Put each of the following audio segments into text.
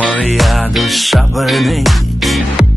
Моя душа бренить,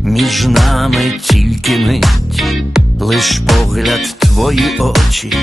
між нами тільки мить, лиш погляд твої очі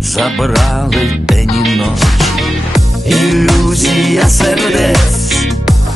забрали день і ночі, ілюзія сердець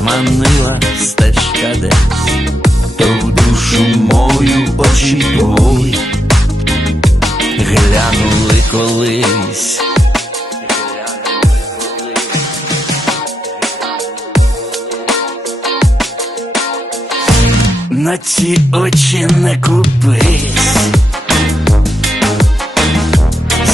манила стежка десь, то в душу мою очі твої глянули колись. на ці очі не купись,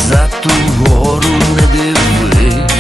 за ту гору не дивись,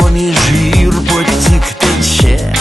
поміж гір потік тече,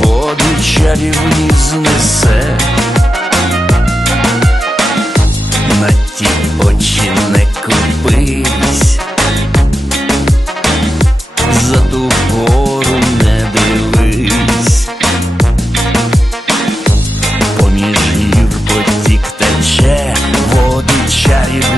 воду чарівні знесе.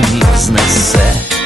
мені знесе.